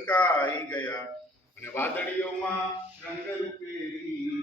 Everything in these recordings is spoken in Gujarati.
ઢંકાઈ ગયા અને વાદળીઓમાં રંગ રૂપેરી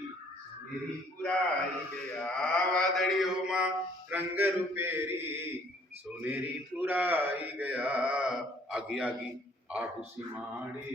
પુરાઈ ગયા. વાદળીઓમાં રંગ રૂપેરી સોનેરી પુરાઈ ગયા. આગી આગી આહુસી માડે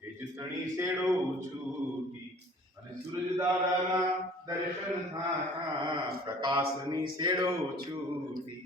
તેજ તણી શેડો છૂટી અને સૂરજ દાદાના દર્શન થા, પ્રકાશની શેડો છૂટી.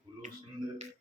ફૂલો સુંદર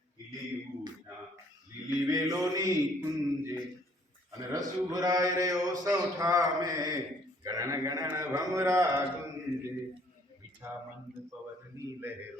લીલી વેલોની કુંજે. અને રસુ ભરાઈ રહ્યો સૌ ઠામે ગણન ગણન ભમરા ગુંજે. મીઠા મંદ પવનની લહેરો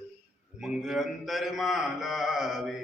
ઉમંગ અંતરમાં લાવે.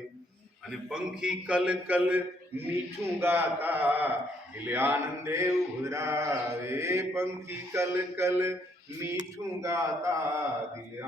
અને પંખી કલ કલ મીઠું ગાતા. એટલે આનંદે ઉભરાવે. પંખી કલ કલ મીઠું ગાતા. દિલ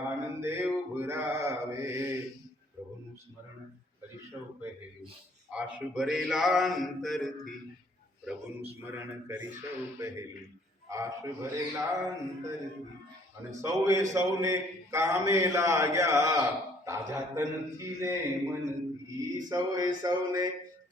આશુ ભરેલા અંતરથી પ્રભુનું સ્મરણ કરી સૌ પહેલું આશુ ભરેલા અંતરથી અને સૌએ સૌને કામે લાગ્યા. તાજા તનથી ને મનથી સૌએ સૌને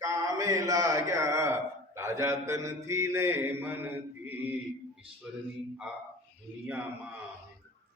કામે લાગ્યા. તાજા તનથી ને મનથી ઈશ્વરની આ દુનિયામાં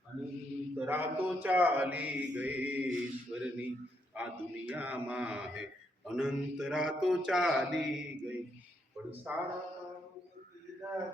અનંત રાતો ચાલી ગઈ ઈશ્વરની. આ દુનિયામાં હે. અનંત રાતો ચાલી ગઈ. પણ સારા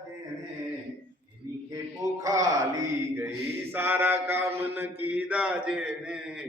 એની ખેપો ખાલી ગઈ. સારા કામ ન કીધા જેને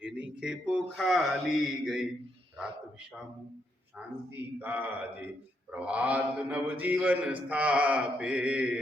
એની ખેપો ખાલી ગઈ. રાત વિશામ શાંતિ કાજે પ્રભાત નવજીવન સ્થાપે.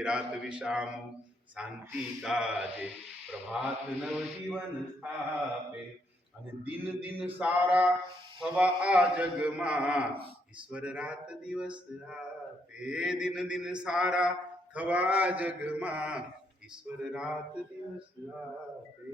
રાત વિશામ શાંતિ કાજે પ્રભાત નવજીવન સ્થાપે. અને દિન દિન સારા થવા આ જગમાં. ઈશ્વર રાત દિવસ આપે દિન દિન સારા થવા જગમાં. ઈશ્વર રાત દિવસ આપે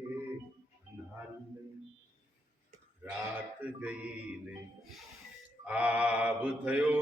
રાત ગઈ રાત ગઈને આભ થયો